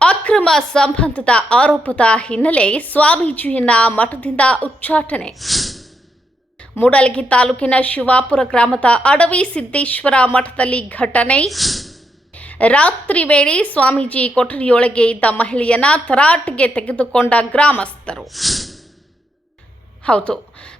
ಅಕ್ರಮ ಸಂಬಂಧದ ಆರೋಪದ ಹಿನ್ನೆಲೆ ಸ್ವಾಮೀಜಿಯನ್ನ ಮಠದಿಂದ ಉಚ್ಚಾಟನೆ. ಮೂಡಲಗಿ ತಾಲೂಕಿನ ಶಿವಾಪುರ ಗ್ರಾಮದ ಅಡವಿ ಸಿದ್ದೇಶ್ವರ ಮಠದಲ್ಲಿ ಘಟನೆ. ರಾತ್ರಿ ವೇಳೆ ಸ್ವಾಮೀಜಿ ಕೊಠಡಿಯೊಳಗೆ ಇದ್ದ ಮಹಿಳೆಯನ್ನ ತರಾಟೆಗೆ ತೆಗೆದುಕೊಂಡ ಗ್ರಾಮಸ್ಥರು. ಹೌದು.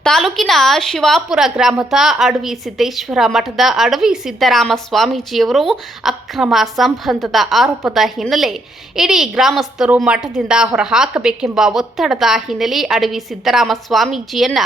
ತಾಲೂಕಿನ ಶಿವಾಪುರ ಗ್ರಾಮದ ಅಡವಿ ಸಿದ್ದೇಶ್ವರ ಮಠದ ಅಡವಿ ಸಿದ್ದರಾಮ ಸ್ವಾಮೀಜಿಯವರು ಅಕ್ರಮ ಸಂಬಂಧದ ಆರೋಪದ ಹಿನ್ನೆಲೆ ಇಡೀ ಗ್ರಾಮಸ್ಥರು ಮಠದಿಂದ ಹೊರಹಾಕಬೇಕೆಂಬ ಒತ್ತಡದ ಹಿನ್ನೆಲೆ ಅಡವಿ ಸಿದ್ದರಾಮ ಸ್ವಾಮೀಜಿಯನ್ನ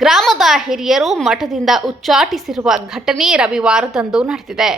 ಗ್ರಾಮದ ಹಿರಿಯರು ಮಠದಿಂದ ಉಚ್ಚಾಟಿಸಿರುವ ಘಟನೆ ರವಿವಾರದಂದು ನಡೆದಿದೆ.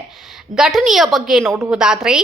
ಘಟನೆಯ ಬಗ್ಗೆ ನೋಡುವುದಾದರೆ,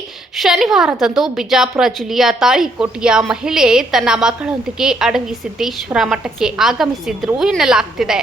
ಶನಿವಾರದಂದು ಬಿಜಾಪುರ ಜಿಲ್ಲೆಯ ತಾಳಿಕೋಟೆಯ ಮಹಿಳೆ ತನ್ನ ಮಕ್ಕಳೊಂದಿಗೆ ಅಡವಿ ಸಿದ್ದೇಶ್ವರ ಮಠಕ್ಕೆ ಆಗಮಿಸಿದ್ರು ಎನ್ನಲಾಗ್ತಿದೆ.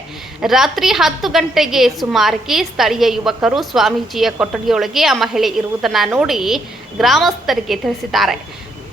ರಾತ್ರಿ ಹತ್ತು ಗಂಟೆಗೆ ಸುಮಾರಿಗೆ ಸ್ಥಳೀಯ ಯುವಕರು ಸ್ವಾಮೀಜಿಯ ಕೊಠಡಿಯೊಳಗೆ ಆ ಮಹಿಳೆ ಇರುವುದನ್ನು ನೋಡಿ ಗ್ರಾಮಸ್ಥರಿಗೆ ತಿಳಿಸಿದ್ದಾರೆ.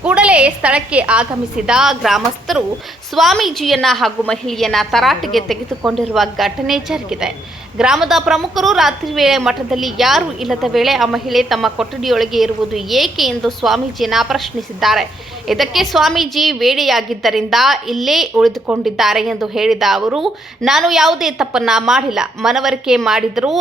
ಕೂಡಲೇ ಸ್ಥಳಕ್ಕೆ ಆಗಮಿಸಿದ ಗ್ರಾಮಸ್ಥರು ಸ್ವಾಮೀಜಿಯನ್ನ ಹಾಗೂ ಮಹಿಳೆಯನ್ನ ತರಾಟೆಗೆ ತೆಗೆದುಕೊಂಡಿರುವ ಘಟನೆ ಜರುಗಿದೆ. ಗ್ರಾಮದ ಪ್ರಮುಖರು ರಾತ್ರಿ ವೇಳೆ ಮಠದಲ್ಲಿ ಯಾರೂ ಇಲ್ಲದ ವೇಳೆ ಆ ಮಹಿಳೆ ತಮ್ಮ ಕೊಠಡಿಯೊಳಗೆ ಇರುವುದು ಏಕೆ ಎಂದು ಸ್ವಾಮೀಜಿಯನ್ನ ಪ್ರಶ್ನಿಸಿದ್ದಾರೆ. ಇದಕ್ಕೆ ಸ್ವಾಮೀಜಿ ವೇಳೆಯಾಗಿದ್ದರಿಂದ ಇಲ್ಲೇ ಉಳಿದುಕೊಂಡಿದ್ದಾರೆ ಎಂದು ಹೇಳಿದ ಅವರು, ನಾನು ಯಾವುದೇ ತಪ್ಪನ್ನ ಮಾಡಿಲ್ಲ. ಮನವರಿಕೆ ಮಾಡಿದರೂ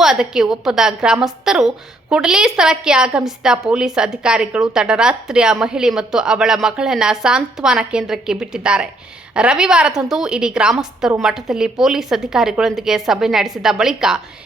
ಅದಕ್ಕೆ ಒಪ್ಪದ ಗ್ರಾಮಸ್ಥರು ಕೂಡಲೇ ಸ್ಥಳಕ್ಕೆ ಆಗಮಿಸಿದ ಪೊಲೀಸ್ ಅಧಿಕಾರಿಗಳು ತಡರಾತ್ರಿ ಆ ಮಹಿಳೆ ಮತ್ತು ಅವಳ ಮಗಳನ್ನ ಸಾಂತ್ವನ ಕೇಂದ್ರಕ್ಕೆ ಬಿಟ್ಟಿದ್ದಾರೆ. ರವಿವಾರದಂದು ಇಡೀ ಗ್ರಾಮಸ್ಥರು ಮಠದಲ್ಲಿ ಪೊಲೀಸ್ ಅಧಿಕಾರಿಗಳೊಂದಿಗೆ ಸಭೆ ನಡೆಸಿದ ಬಳಿಕ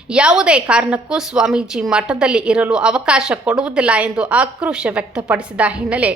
ಯಾವುದೇ ಕಾರಣಕ್ಕೂ ಸ್ವಾಮೀಜಿ ಮಠದಲ್ಲಿ ಇರಲು ಅವಕಾಶ ಕೊಡುವುದಿಲ್ಲ ಎಂದು ಆಕ್ರೋಶ ವ್ಯಕ್ತಪಡಿಸಿದ ಹಿನ್ನೆಲೆ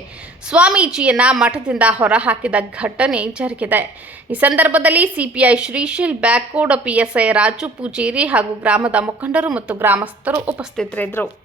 ಸ್ವಾಮೀಜಿಯನ್ನ ಮಠದಿಂದ ಹೊರಹಾಕಿದ ಘಟನೆ ಜರುಗಿದೆ. ಈ ಸಂದರ್ಭದಲ್ಲಿ ಸಿಪಿಐ ಶ್ರೀಶೈಲ್ ಬ್ಯಾಕೋಡ್ ಪಿಎಸ್ಐ ರಾಜು ಪೂಜೇರಿ ಹಾಗೂ ಗ್ರಾಮದ ಮುಖಂಡರು ಮತ್ತು ಗ್ರಾಮಸ್ಥರು ಉಪಸ್ಥಿತರಿದ್ದರು.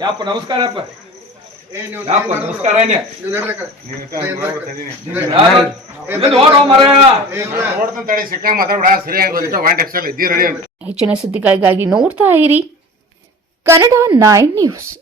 ಯಪ್ಪ ನಮಸ್ಕಾರ ನಮಸ್ಕಾರ ಹೆಚ್ಚಿನ ಸುದ್ದಿಗಳಿಗಾಗಿ ನೋಡ್ತಾ ಇರಿ. Kannada nine news.